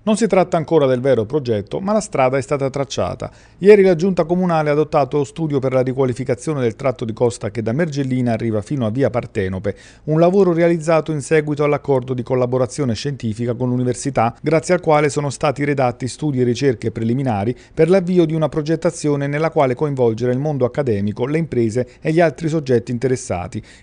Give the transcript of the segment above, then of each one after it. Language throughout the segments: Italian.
Non si tratta ancora del vero progetto, ma la strada è stata tracciata. Ieri la giunta comunale ha adottato lo studio per la riqualificazione del tratto di costa che da Mergellina arriva fino a via Partenope, un lavoro realizzato in seguito all'accordo di collaborazione scientifica con l'università, grazie al quale sono stati redatti studi e ricerche preliminari per l'avvio di una progettazione nella quale coinvolgere il mondo accademico, le imprese e gli altri soggetti interessati,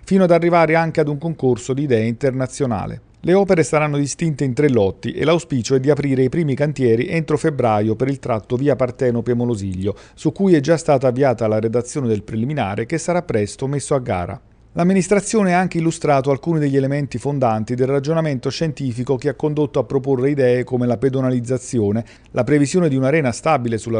fino ad arrivare anche ad un concorso di idee internazionale. Le opere saranno distinte in tre lotti e l'auspicio è di aprire i primi cantieri entro febbraio per il tratto via Partenope-Molosiglio, su cui è già stata avviata la redazione del preliminare che sarà presto messo a gara. L'amministrazione ha anche illustrato alcuni degli elementi fondanti del ragionamento scientifico che ha condotto a proporre idee come la pedonalizzazione, la previsione di un'arena stabile sulla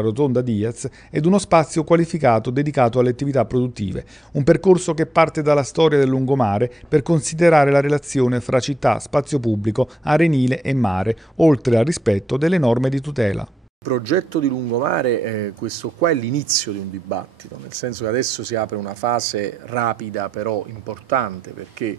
rotonda Diaz ed uno spazio qualificato dedicato alle attività produttive, un percorso che parte dalla storia del lungomare per considerare la relazione fra città, spazio pubblico, arenile e mare, oltre al rispetto delle norme di tutela progetto di lungomare, eh, questo qua è l'inizio di un dibattito, nel senso che adesso si apre una fase rapida però importante perché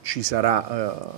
ci sarà eh,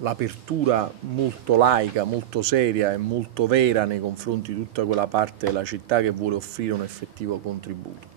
l'apertura molto laica, molto seria e molto vera nei confronti di tutta quella parte della città che vuole offrire un effettivo contributo.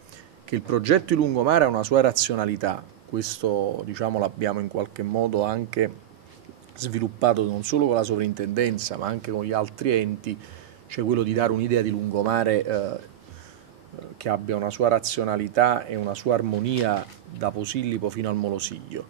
Che il progetto di lungomare ha una sua razionalità, questo diciamo, l'abbiamo in qualche modo anche sviluppato non solo con la sovrintendenza ma anche con gli altri enti, cioè quello di dare un'idea di lungomare eh, che abbia una sua razionalità e una sua armonia da Posillipo fino al Molosiglio.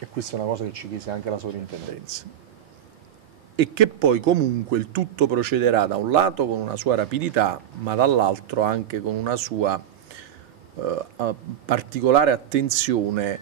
E questa è una cosa che ci chiese anche la sovrintendenza. E che poi comunque il tutto procederà da un lato con una sua rapidità, ma dall'altro anche con una sua eh, particolare attenzione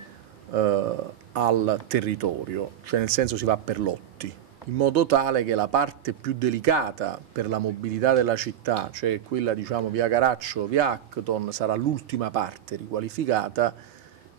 eh, al territorio, cioè nel senso si va per lotti in modo tale che la parte più delicata per la mobilità della città, cioè quella diciamo via Caracciolo, via Acton, sarà l'ultima parte riqualificata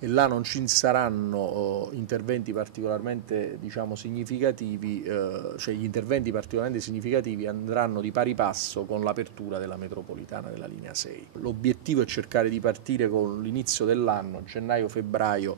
e là non ci saranno oh, interventi particolarmente diciamo, significativi, eh, cioè gli interventi particolarmente significativi andranno di pari passo con l'apertura della metropolitana della linea 6. L'obiettivo è cercare di partire con l'inizio dell'anno, gennaio-febbraio,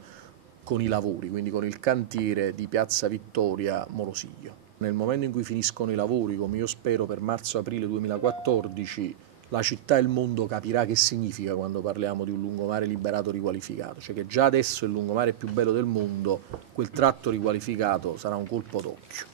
con i lavori, quindi con il cantiere di Piazza Vittoria Morosiglio. Nel momento in cui finiscono i lavori, come io spero per marzo-aprile 2014, la città e il mondo capirà che significa quando parliamo di un lungomare liberato riqualificato, cioè che già adesso è il lungomare più bello del mondo, quel tratto riqualificato sarà un colpo d'occhio.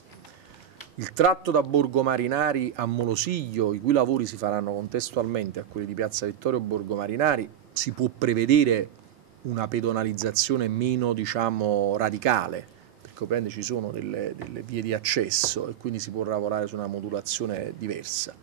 Il tratto da Borgo Marinari a Molosiglio, i cui lavori si faranno contestualmente a quelli di Piazza Vittorio Borgo Marinari, si può prevedere una pedonalizzazione meno diciamo, radicale, perché ovviamente ci sono delle, delle vie di accesso e quindi si può lavorare su una modulazione diversa.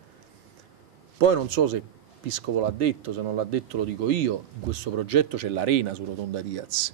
Poi non so se Piscopo l'ha detto, se non l'ha detto lo dico io, in questo progetto c'è l'arena su Rotonda Diaz,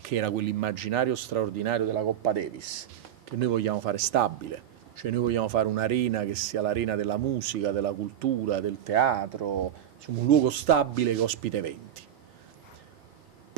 che era quell'immaginario straordinario della Coppa Davis, che noi vogliamo fare stabile, cioè noi vogliamo fare un'arena che sia l'arena della musica, della cultura, del teatro, insomma un luogo stabile che ospita eventi.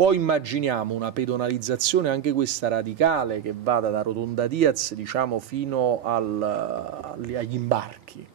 Poi immaginiamo una pedonalizzazione, anche questa radicale, che vada da Rotonda Diaz diciamo, fino al, agli imbarchi,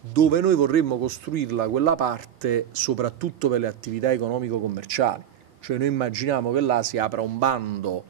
dove noi vorremmo costruirla quella parte soprattutto per le attività economico-commerciali. Cioè noi immaginiamo che là si apra un bando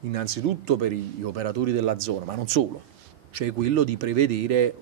innanzitutto per gli operatori della zona, ma non solo, cioè quello di prevedere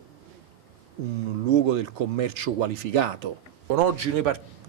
un luogo del commercio qualificato. Con oggi noi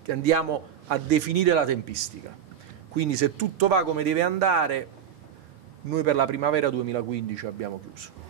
andiamo a definire la tempistica quindi se tutto va come deve andare, noi per la primavera 2015 abbiamo chiuso.